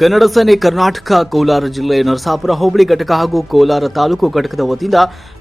ಕನ್ನಡ ಸೇನೆ ಕರ್ನಾಟಕ ಕೋಲಾರ ಜಿಲ್ಲೆ ನರಸಾಪುರ ಹೋಬಳಿ ಘಟಕ ಹಾಗೂ ಕೋಲಾರ ತಾಲೂಕು ಘಟಕದ ವತಿಯಿಂದ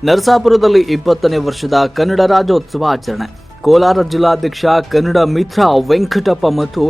ನರಸಾಪುರದಲ್ಲಿ ಇಪ್ಪತ್ತನೇ ವರ್ಷದ ಕನ್ನಡ ರಾಜ್ಯೋತ್ಸವ ಆಚರಣೆ. ಕೋಲಾರ ಜಿಲ್ಲಾಧ್ಯಕ್ಷ ಕನ್ನಡ ಮಿತ್ರ ವೆಂಕಟಪ್ಪ ಮತ್ತು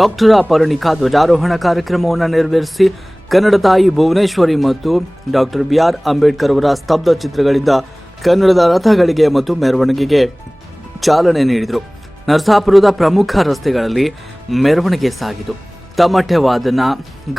ಡಾಕ್ಟರ್ ಪರಣಿಕಾ ಧ್ವಜಾರೋಹಣ ಕಾರ್ಯಕ್ರಮವನ್ನು ನೆರವೇರಿಸಿ ಕನ್ನಡ ತಾಯಿ ಭುವನೇಶ್ವರಿ ಮತ್ತು ಡಾಕ್ಟರ್ ಬಿ ಆರ್ ಅಂಬೇಡ್ಕರ್ ಅವರ ಸ್ತಬ್ಧ ಚಿತ್ರಗಳಿಂದ ಕನ್ನಡದ ರಥಗಳಿಗೆ ಮತ್ತು ಮೆರವಣಿಗೆಗೆ ಚಾಲನೆ ನೀಡಿದರು. ನರಸಾಪುರದ ಪ್ರಮುಖ ರಸ್ತೆಗಳಲ್ಲಿ ಮೆರವಣಿಗೆ ಸಾಗಿತು. ತಮಟೆ ವಾದನ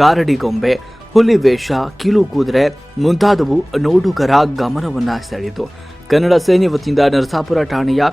ಗಾರಡಿ ಗೊಂಬೆ ಹುಲಿ ವೇಷ, ಕಿಲು ಕುದುರೆ ಮುಂತಾದವು ನೋಡುಗರ ಗಮನವನ್ನ ಸೆಳೆಯಿತು. ಕನ್ನಡ ಸೇನೆ ವತಿಯಿಂದ ನರಸಾಪುರ ಠಾಣೆಯ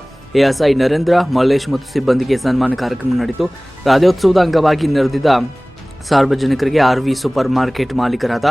ಎಎಸ್ಐ ನರೇಂದ್ರ, ಮಲ್ಲೇಶ್ ಮತ್ತು ಸಿಬ್ಬಂದಿಗೆ ಸನ್ಮಾನ ಕಾರ್ಯಕ್ರಮ ನಡೆಯಿತು. ರಾಜ್ಯೋತ್ಸವದ ಅಂಗವಾಗಿ ನಡೆದಿದ್ದ ಸಾರ್ವಜನಿಕರಿಗೆ ಆರ್ವಿ ಸೂಪರ್ ಮಾರ್ಕೆಟ್ ಮಾಲೀಕರಾದ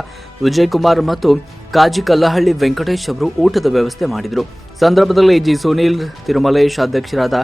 ವಿಜಯ್ ಕುಮಾರ್ ಮತ್ತು ಕಾಜಿ ಕಲ್ಲಹಳ್ಳಿ ವೆಂಕಟೇಶ್ ಅವರು ಊಟದ ವ್ಯವಸ್ಥೆ ಮಾಡಿದರು. ಸಂದರ್ಭದಲ್ಲಿ ಜಿ ಸುನೀಲ್, ತಿರುಮಲೇಶ್ ಅಧ್ಯಕ್ಷರಾದ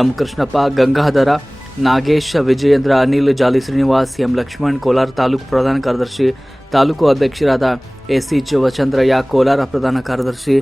ಎಂ ಕೃಷ್ಣಪ್ಪ, ಗಂಗಾಧರ ನಾಗೇಶ್, ವಿಜಯೇಂದ್ರ, ಅನಿಲ್, ಜಾಲಿ ಶ್ರೀನಿವಾಸ್, ಎಂ ಲಕ್ಷ್ಮಣ್, ಕೋಲಾರ ತಾಲೂಕು ಪ್ರಧಾನ ಕಾರ್ಯದರ್ಶಿ, ತಾಲೂಕು ಅಧ್ಯಕ್ಷರಾದ ಎಸ್ಸಿ ಶಿವಚಂದ್ರಯ್ಯ, ಕೋಲಾರ ಪ್ರಧಾನ ಕಾರ್ಯದರ್ಶಿ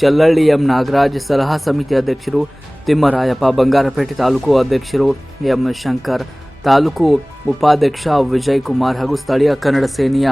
ಚಲ್ಲಳ್ಳಿ ಎಂ ನಾಗರಾಜ್, ಸಲಹಾ ಸಮಿತಿ ಅಧ್ಯಕ್ಷರು ತಿಮ್ಮರಾಯಪ್ಪ, ಬಂಗಾರಪೇಟೆ ತಾಲೂಕು ಅಧ್ಯಕ್ಷರು ಎಂ ಶಂಕರ್, ತಾಲೂಕು ಉಪಾಧ್ಯಕ್ಷ ವಿಜಯ್ ಕುಮಾರ್ ಹಾಗೂ ಸ್ಥಳೀಯ ಕನ್ನಡ ಸೇನೆಯ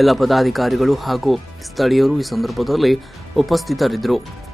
ಎಲ್ಲ ಪದಾಧಿಕಾರಿಗಳು ಹಾಗೂ ಸ್ಥಳೀಯರು ಈ ಸಂದರ್ಭದಲ್ಲಿ ಉಪಸ್ಥಿತರಿದ್ದರು.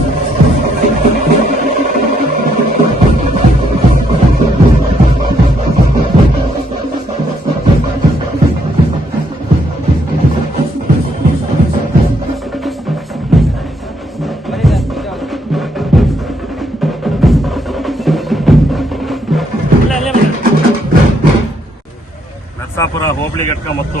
ನರಸಾಪುರ ಹೋಬಳಿ ಘಟಕ ಮತ್ತು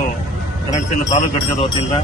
ಕನ್ನಡ ತಾಲೂಕು ಘಟಕದ ವತಿಯಿಂದ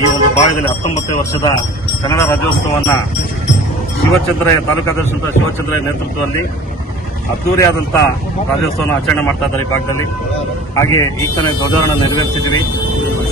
ಈ ಒಂದು ಭಾಗದಲ್ಲಿ ಹತ್ತೊಂಬತ್ತನೇ ವರ್ಷದ ಕನ್ನಡ ರಾಜ್ಯೋತ್ಸವವನ್ನು ಶಿವಚಂದ್ರಯ್ಯ, ತಾಲೂಕಾಧ್ಯಕ್ಷ ಶಿವಚಂದ್ರಯ್ಯ ನೇತೃತ್ವದಲ್ಲಿ ಅದ್ದೂರಿಯಾದಂಥ ರಾಜ್ಯೋತ್ಸವನ ಆಚರಣೆ ಮಾಡ್ತಾ ಇದ್ದಾರೆ ಈ ಭಾಗದಲ್ಲಿ. ಹಾಗೆ ಈ ತಾನೇ ಧ್ವಜಾರೋಹಣ ನೆರವೇರಿಸಿದ್ದೀವಿ.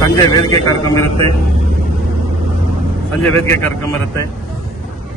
ಸಂಜೆ ವೇದಿಕೆ ಕಾರ್ಯಕ್ರಮ ಇರುತ್ತೆ. ಸಂಜೆ ವೇದಿಕೆ ಕಾರ್ಯಕ್ರಮ ಇರುತ್ತೆ.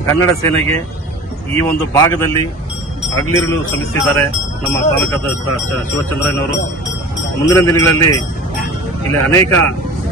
ಕನ್ನಡ ಸೇನೆಗೆ ಈ ಒಂದು ಭಾಗದಲ್ಲಿ ಹಗಲಿರುಳು ಸಲ್ಲಿಸಿದ್ದಾರೆ ನಮ್ಮ ತಾಲೂಕಾಧ್ಯಕ್ಷ ಶಿವಚಂದ್ರಯ್ಯನವರು. ಮುಂದಿನ ದಿನಗಳಲ್ಲಿ ಇಲ್ಲಿ ಅನೇಕ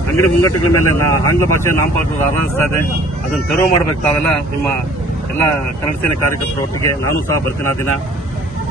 ಅಂಗಡಿ ಮುಂಗಟ್ಟುಗಳ ಮೇಲೆ ಆಂಗ್ಲ ಭಾಷೆ ನಾಮಫಲಕ ಆರಾಧಿಸ್ತಾ ಇದೆ. ಅದನ್ನು ತೆರವು ಮಾಡಬೇಕು ತಾವೆಲ್ಲ. ನಿಮ್ಮ ಎಲ್ಲ ಕನ್ನಡ ಸೇನೆ ಕಾರ್ಯಕರ್ತರ ಒಟ್ಟಿಗೆ ನಾನು ಸಹ ಬರ್ತೀನಿ ದಿನ.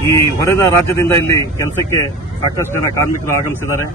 ಈ ಹೊರದ ರಾಜ್ಯದಿಂದ ಇಲ್ಲಿ ಕೆಲಸಕ್ಕೆ ಸಾಕಷ್ಟು ಜನ ಕಾರ್ಮಿಕರು ಆಗಮಿಸಿದ್ದಾರೆ.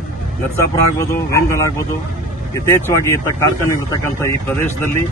ನರಸಾಪುರ ಆಗ್ಬೋದು, ವೇಮಗಲ್ ಆಗ್ಬೋದು, ಯಥೇಚ್ಛವಾಗಿ ಇರ್ತ ಕಾರ್ಖಾನೆಗಳಿರ್ತಕ್ಕಂಥ ಈ ಪ್ರದೇಶದಲ್ಲಿ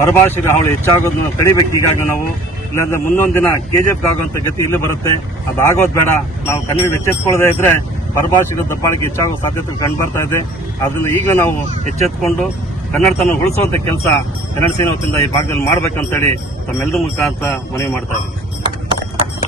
ಪರಭಾಷೆಗೆ ಹಾವಳಿ ಹೆಚ್ಚಾಗೋದನ್ನ ತಡಿಬೇಕು ಈಗಾಗಲೇ ನಾವು. ಇಲ್ಲಾಂದ್ರೆ ಮುಂದೊಂದು ದಿನ ಕೆಜಿಎಫ್ ಆಗುವಂತ ಗತಿ ಇಲ್ಲಿ ಬರುತ್ತೆ. ಅದು ಆಗೋದು ಬೇಡ. ನಾವು ಕನ್ನಡ ಎಚ್ಚೆತ್ಕೊಳ್ಳದೆ ಇದ್ರೆ ಪರಭಾಷೆಗಳ ದಬ್ಬಾಳಿಕೆ ಹೆಚ್ಚಾಗುವ ಸಾಧ್ಯತೆ ಕಂಡು ಬರ್ತಾ ಇದೆ. ಅದನ್ನು ಈಗಲೇ ನಾವು ಎಚ್ಚೆತ್ಕೊಂಡು ಕನ್ನಡತನ ಉಳಿಸುವಂಥ ಕೆಲಸ ಕನ್ನಡ ಸೇನೆ ವತಿಯಿಂದ ಈ ಭಾಗದಲ್ಲಿ ಮಾಡಬೇಕಂತೇಳಿ ತಮ್ಮೆಲ್ಲರ ಅಂತ ಮನವಿ ಮಾಡ್ತಾ ಇದ್ದೀವಿ.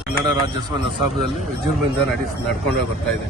ಕನ್ನಡ ರಾಜ್ಯೋತ್ಸವ ನಸಾಬದಲ್ಲಿ ವಿಜೃಂಭಣೆಯಿಂದ ನಡೆಸಿ ನಡ್ಕೊಂಡೇ ಬರ್ತಾ ಇದೆ.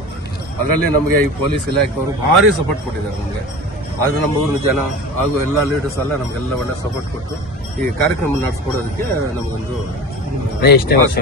ಅದರಲ್ಲಿ ನಮಗೆ ಈ ಪೊಲೀಸ್ ಇಲಾಖೆಯವರು ಭಾರಿ ಸಪೋರ್ಟ್ ಕೊಟ್ಟಿದ್ದಾರೆ ನಮಗೆ. ಆದರೆ ನಮ್ಮ ಊರಿನ ಜನ ಹಾಗೂ ಎಲ್ಲ ಲೀಡರ್ಸ್ ಎಲ್ಲ ನಮಗೆಲ್ಲ ಒಳ್ಳೆ ಸಪೋರ್ಟ್ ಕೊಟ್ಟು ಈ ಕಾರ್ಯಕ್ರಮ ನಡೆಸ್ಕೊಡೋದಕ್ಕೆ ನಮಗೊಂದು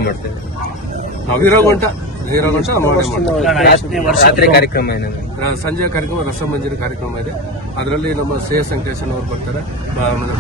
ಮಾಡ್ತೇವೆ. ನಾವು ಇರೋ ಗಂಟ ಗಂಟ. ರಾತ್ರಿ ಕಾರ್ಯಕ್ರಮ ಸಂಜೆ ಕಾರ್ಯಕ್ರಮ ರಸಮಂಜರಿ ಕಾರ್ಯಕ್ರಮ ಇದೆ. ಅದರಲ್ಲಿ ನಮ್ಮ ಸಿ ಎಸ್ ವೆಂಕಟೇಶನ್ ಅವರು ಬರ್ತಾರೆ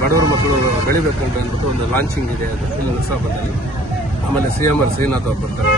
ಬಡವರ ಮಕ್ಕಳು ಬೆಳಿಬೇಕಂತ ಅಂದ್ಬಿಟ್ಟು ಒಂದು ಲಾಂಚಿಂಗ್ ಇದೆ ಅದು. ಇಲ್ಲಿ ನರಸಾಪುರದಲ್ಲಿ. ಆಮೇಲೆ ಸಿ ಎಂ ಆರ್ ಶ್ರೀನಾಥ್ ಅವರು ಬರ್ತಾರೆ.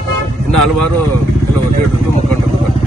ಇನ್ನು ಹಲವಾರು ಕೆಲವು ಲೀಡರ್ಗಳು ಮುಖಂಡರು ಬರ್ತಾರೆ.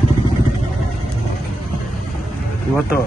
ಇವತ್ತು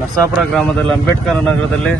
ನರಸಾಪುರ ಗ್ರಾಮದಲ್ಲಿ ಅಂಬೇಡ್ಕರ್ ನಗರದಲ್ಲಿ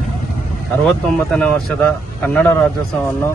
ಅರವತ್ತೊಂಬತ್ತನೇ ವರ್ಷದ ಕನ್ನಡ ರಾಜ್ಯೋತ್ಸವವನ್ನು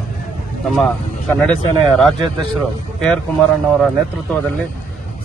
ನಮ್ಮ ಕನ್ನಡ ಸೇನೆಯ ರಾಜ್ಯಾಧ್ಯಕ್ಷರು ಕೆ ಆರ್ ಕುಮಾರಣ್ಣವರ ನೇತೃತ್ವದಲ್ಲಿ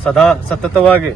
ಸದಾ ಸತತವಾಗಿ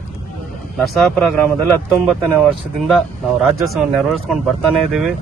ನರಸಾಪುರ ಗ್ರಾಮದಲ್ಲಿ ಹತ್ತೊಂಬತ್ತನೇ ವರ್ಷದಿಂದ ನಾವು ರಾಜ್ಯೋತ್ಸವವನ್ನು ನೆರವೇರಿಸ್ಕೊಂಡು ಬರ್ತಾನೆ ಇದ್ದೀವಿ.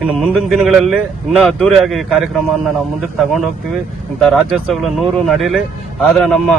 ಇನ್ನು ಮುಂದಿನ ದಿನಗಳಲ್ಲಿ ಇನ್ನೂ ಅದ್ದೂರಿಯಾಗಿ ಈ ಕಾರ್ಯಕ್ರಮವನ್ನು ನಾವು ಮುಂದಕ್ಕೆ ತಗೊಂಡು ಹೋಗ್ತೀವಿ. ಇಂಥ ರಾಜ್ಯೋತ್ಸವಗಳು ನೂರು ನಡೀಲಿ. ಆದರೆ ನಮ್ಮ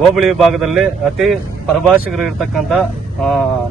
ಹೋಬಳಿ ಭಾಗದಲ್ಲಿ ಅತಿ ಇರ್ತಕ್ಕಂಥ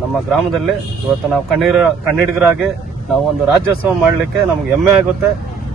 ನಮ್ಮ ಗ್ರಾಮದಲ್ಲಿ ಇವತ್ತು ನಾವು ಕಣ್ಣೀರ, ಕಣ್ಣಿಡಿಗರಾಗಿ ನಾವು ಒಂದು ರಾಜ್ಯೋತ್ಸವ ಮಾಡಲಿಕ್ಕೆ ನಮ್ಗೆ ಹೆಮ್ಮೆ ಆಗುತ್ತೆ.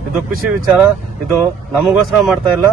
ಇದು ಖುಷಿ ವಿಚಾರ, ಇದು ನಮಗೋಸ್ಕರ ಮಾಡ್ತಾ ಇಲ್ಲ.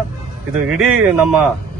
ಇದು ಇಡೀ ನಮ್ಮ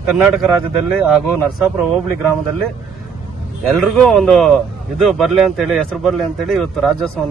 ಕರ್ನಾಟಕ ರಾಜ್ಯದಲ್ಲಿ ಹಾಗೂ ನರಸಾಪುರ ಹೋಬಳಿ ಗ್ರಾಮದಲ್ಲಿ ಎಲ್ರಿಗೂ ಒಂದು ಇದು ಬರಲಿ ಅಂತೇಳಿ, ಹೆಸರು ಬರಲಿ ಅಂತೇಳಿ ಇವತ್ತು ರಾಜ್ಯೋತ್ಸವ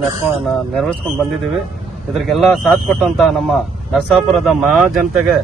ನೆರವೇರಿಸ್ಕೊಂಡು ಬಂದಿದ್ದೀವಿ. ಇದ್ರಿಗೆಲ್ಲ ಸಾಥ್ ಕೊಟ್ಟಂತ ನಮ್ಮ ನರಸಾಪುರದ ಮಹಾಜನತೆಗೆ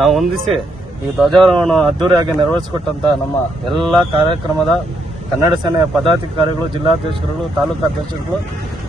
ನಾವು ಹೊಂದಿಸಿ ಈ ಧ್ವಜಾರೋಹಣ ಅದ್ದೂರಿಯಾಗಿ ನೆರವೇರಿಸಿಕೊಟ್ಟಂತ ನಮ್ಮ ಎಲ್ಲ ಕಾರ್ಯಕ್ರಮದ ಕನ್ನಡ ಸೇನೆಯ ಪದಾಧಿಕಾರಿಗಳು, ಜಿಲ್ಲಾಧ್ಯಕ್ಷರುಗಳು ತಾಲೂಕು ಅಧ್ಯಕ್ಷರುಗಳು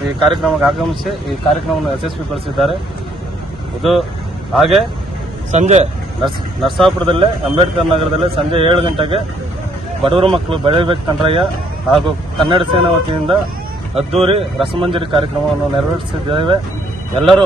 ಈ ಕಾರ್ಯಕ್ರಮಕ್ಕೆ ಆಗಮಿಸಿ ಈ ಕಾರ್ಯಕ್ರಮವನ್ನು ಯಶಸ್ವಿಗೊಳಿಸಿದ್ದಾರೆ. ಇದು ಹಾಗೆ ಸಂಜೆ ನರ್ಸ್, ನರಸಾಪುರದಲ್ಲೇ, ಅಂಬೇಡ್ಕರ್ ನಗರದಲ್ಲೇ ಸಂಜೆ ಏಳು ಗಂಟೆಗೆ ಬಡವರ ಮಕ್ಕಳು ಬೆಳೆಯಬೇಕು ಕಣ್ರಯ್ಯ ಹಾಗೂ ಕನ್ನಡ ಸೇನಾ ವತಿಯಿಂದ ಅದ್ದೂರಿ ರಸಮಂಜರಿ ಕಾರ್ಯಕ್ರಮವನ್ನು ನೆರವೇರಿಸಿದ್ದೇವೆ. ಎಲ್ಲರೂ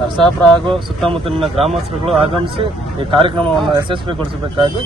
ನರಸಾಪುರ ಹಾಗೂ ಸುತ್ತಮುತ್ತಲಿನ ಗ್ರಾಮಸ್ಥರುಗಳು ಆಗಮಿಸಿ ಈ ಕಾರ್ಯಕ್ರಮವನ್ನು ಯಶಸ್ವಿಗೊಳಿಸಬೇಕಾಗಿ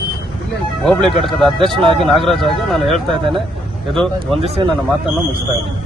ಹೋಬಳಿ ಘಟಕದ ಅಧ್ಯಕ್ಷನಾಗಿ ನಾಗರಾಜ್ ಆಗಿ ನಾನು ಹೇಳ್ತಾ ಇದ್ದೇನೆ. ಇದು ವಂದಿಸಿ ನನ್ನ ಮಾತನ್ನು ಮುಗಿಸ್ತಾ ಇದ್ದೇನೆ.